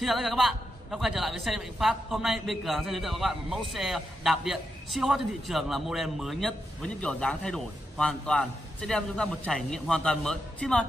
Xin chào tất cả các bạn. Đã quay trở lại với xe Mạnh Phát Hôm nay bên cửa hàng sẽ giới thiệu các bạn một mẫu xe đạp điện siêu hot trên thị trường là model mới nhất với những kiểu dáng thay đổi hoàn toàn, sẽ đem chúng ta một trải nghiệm hoàn toàn mới. Xin mời.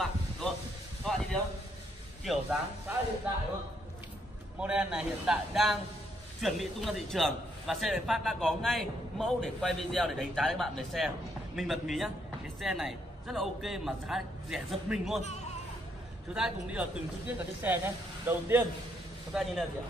Bạn đúng. Không các bạn nhìn thấy không? Kiểu dáng khá hiện đại, đúng không? Model này hiện tại đang chuẩn bị tung ra thị trường và xe này phát đã có ngay mẫu để quay video để đánh giá các bạn về xe. Mình bật mí nhá. Cái xe này rất là ok mà giá rẻ giật mình luôn. Chúng ta cùng đi vào từng chi tiết của chiếc xe nhé. Đầu tiên, chúng ta nhìn là gì ạ?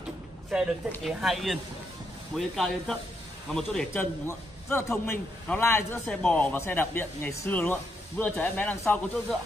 Xe được thiết kế hai yên, một yên cao yên thấp và một chỗ để chân, đúng không ạ? Rất là thông minh. Nó lai giữa xe bò và xe đạp điện ngày xưa, đúng không ạ? Vừa chở em bé đằng sau có chỗ dựa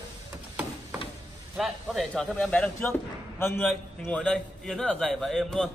lại có thể chở thêm em bé đằng trước. Và người thì ngồi đây. Yên rất là dày và êm luôn.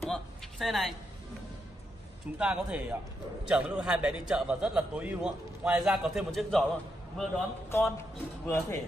Đúng không? Xe này, chúng ta có thể à, chở với hai bé đi chợ và rất là tối ưu ngoài ra có thêm một chiếc giỏ luôn. Vừa đón con, vừa có thể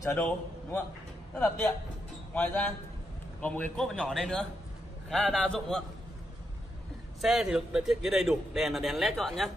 chở đồ, đúng không ạ? Rất là tiện. Ngoài ra còn một cái cốp nhỏ ở đây nữa. Khá là đa dụng, đúng không ạ? Xe thì được thiết kế đầy đủ. Đèn là đèn led các bạn nhé.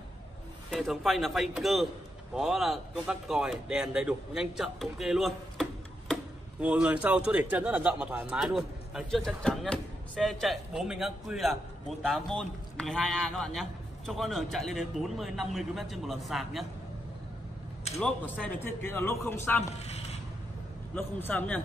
Hệ thống phanh là phanh cơ. Có là công tắc còi, đèn đầy đủ, nhanh chậm, ok luôn ngồi người sau chỗ để chân rất là rộng và thoải mái luôn. Đằng trước chắc chắn nhé xe chạy bố mình ắc quy là 48V 12A các bạn nhé cho con đường chạy lên đến 40 50 km trên một lần sạc nhé lốp của xe được thiết kế là lốp không xăm. Lốp không xăm nha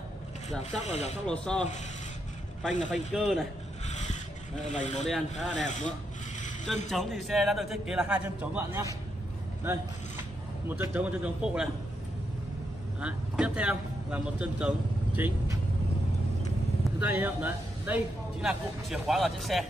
giảm sắc là giảm sắc lò xo. Phanh là phanh cơ này. Đây, vành màu đen khá là đẹp đúng không chân trống thì xe đã được thiết kế là hai chân trống các bạn nhé đây một chân trống một chân trống phụ này. Đấy. tiếp theo là một chân trống chính. Chúng ta đấy, đây chính là cụm chìa khóa ở chiếc xe.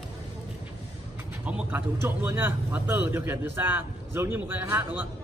Có một cả chống trộm luôn nhá, khóa từ điều khiển từ xa, giống như một cái hát đúng không ạ?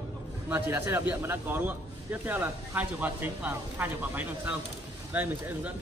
Mà chỉ là xe đạp điện mà đã có đúng không ạ? Tiếp theo là hai chìa khóa chính và hai chìa khóa bánh đằng sau. Đây, mình sẽ hướng dẫn.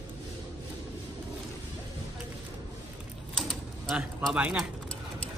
Đây, khóa bánh này.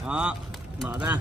Đó, mở ra.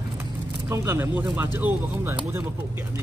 Không cần phải mua thêm khóa chữ U và không cần phải mua thêm một phụ kiện gì.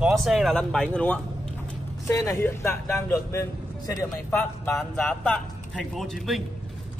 Có xe là lăn bánh rồi đúng không ạ? Xe này hiện tại đang được bên xe điện Mạnh Phát bán giá tại thành phố Hồ Chí Minh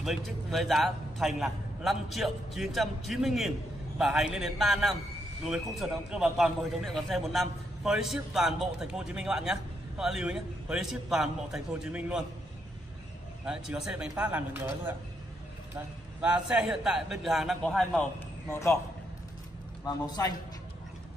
với chiếc với giá thành là 5 triệu 990 nghìn. Bảo hành lên đến 3 năm. Đối với khung sửa động cơ và toàn bộ hệ thống điện của xe 1 năm phối ship toàn bộ thành phố Hồ Chí Minh các bạn nhé. Các bạn lưu ý nhé phối ship toàn bộ thành phố Hồ Chí Minh luôn. Đấy, chỉ có xe Mạnh Phát làm được nhớ thôi ạ. Đấy. và xe hiện tại bên cửa hàng đang có hai màu màu đỏ và màu xanh.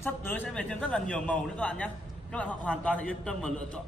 Sắp tới sẽ về thêm rất là nhiều màu nữa các bạn nhé. Các bạn hoàn toàn yên tâm và lựa chọn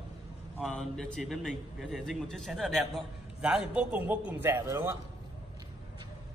uh, địa chỉ bên mình để thể dinh một chiếc xe rất là đẹp nữa, giá thì vô cùng vô cùng rẻ rồi đúng không ạ?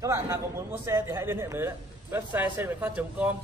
Các bạn nào có muốn mua xe thì hãy liên hệ với đấy. website xe máy phát com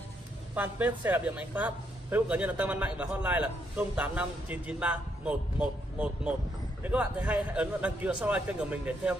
fanpage xe đạp điện mạnh phát facebook cá nhân là tăng văn mạnh và hotline là 085 993 1111 nếu các bạn thấy hay hãy ấn vào đăng ký và subscribe kênh của mình để theo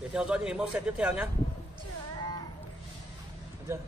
để theo dõi những mẫu xe tiếp theo nhé chưa?